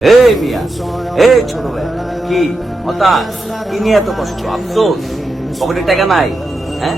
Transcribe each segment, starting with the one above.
এই মিয়া এই ছোট কি হতাশ? কি নিয়ে এত কষ্ট? আফসোস? পকেটে টাকা নাই হ্যাঁ?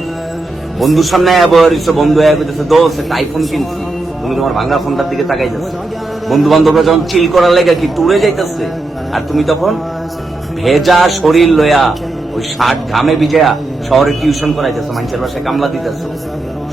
বন্ধুর সামনে আবার এসে বন্ধু হয়ে গেছে দোষ একটা আইফোন কিনছি। তুমি তোমার ভাঙ্গা ফোনটার দিকে তাকাই যাচ্ছে। বন্ধু বান্ধবরা যখন চিল করার লেগে কি টুরে যাইতেছে? আর তুমি তখন ভেজা শরীর লয়া ওই শার্ট ঘামে ভিজা শহরে টিউশন করাইতেছো, মানুষের বাসায় কামলা দিতেছো।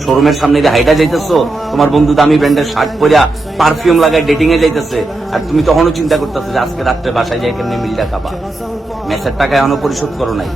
শোরুমের সামনে দিয়ে হাইটা যাইতেছো, তোমার বন্ধু দামি ব্র্যান্ডের শার্ট পরিয়া পারফিউম লাগায় ডেটিং এ যাইতেছে। আর তুমি তখনও চিন্তা করতেছো যে আজকে রাত্রে বাসায় যাই কেমনি মিলটা খাবা। মেসের টাকা এখনও পরিশোধ করো নাই।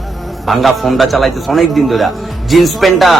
ভাঙ্গা ফোনটা চালাইতেছে অনেক দিন ধরে। জিন্স প্যান্টটা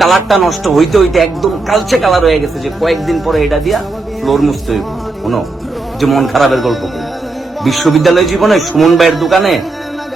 কালারটা নষ্ট হইতে হইতে একদম কালচে কালার হয়ে গেছে যে কয়েকদিন পরে এটা দিয়া ফ্লোর মুছতে হইব। কোনো যে মন খারাপের গল্প বিশ্ববিদ্যালয় জীবনে সুমন ভাইয়ের দোকানে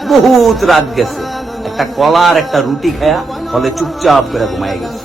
বহুত রাত গেছে। একটা কলা আর একটা রুটি খায়া ফলে চুপচাপ করে ঘুমায় গেছে।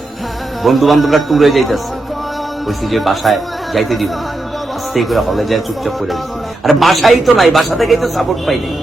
বন্ধু বান্ধবরা ট্যুরে যাইতেছে। কইছি যে বাসায় যাইতে দিব আস্তে করে হলে যায় চুপচাপ করে গেছি আরে বাসাই তো নাই, বাসা থেকেই তো সাপোর্ট পাই নাই।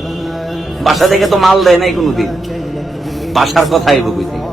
বাসা থেকে তো মাল দেয় নাই কোনোদিন। বাসার কথাই বই থেকে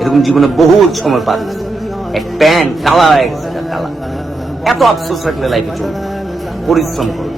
এরকম জীবনে বহুত সময় পার। এক প্যান্ট কালা হয়ে গেছে কালা। এত আফসোস রাখলে লাইফে চলবে পরিশ্রম করো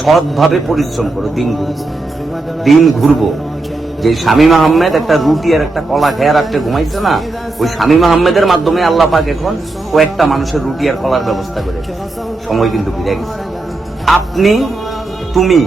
সৎভাবে পরিশ্রম করো, দিন ঘুরবো। দিন ঘুরবো। যে শামীম আহমেদ একটা রুটি আর একটা কলা খেয়ে রাত্রে ঘুমাইছে না, ওই শামীম আহমেদের মাধ্যমে আল্লাহ পাক এখন কয়েকটা মানুষের রুটি আর কলার ব্যবস্থা করে সময় কিন্তু ফিরে গেছে। আপনি, তুমি,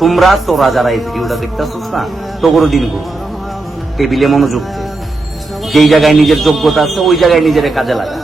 তোমরা, তোরা যারা এই ভিডিওটা দেখতেছিস না তোগরও দিন ঘুরবো টেবিলে মনোযোগ যেই জায়গায় নিজের যোগ্যতা আছে, ওই জায়গায় নিজের কাজে লাগা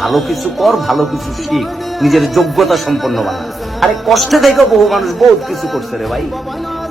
ভালো কিছু কর, ভালো কিছু শিখ। নিজের যোগ্যতা সম্পন্ন বানা। আরে কষ্টে দেখো বহু মানুষ বহুত কিছু করছে রে ভাই।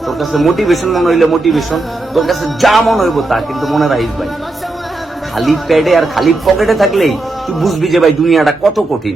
তোর কাছে মোটিভেশন মনে হইলে মোটিভেশন তোর কাছে যা মনে হইব তা, কিন্তু মনে রাখিস ভাই। খালি প্যাডে আর খালি পকেটে থাকলেই তুই বুঝবি যে ভাই দুনিয়াটা কত কঠিন।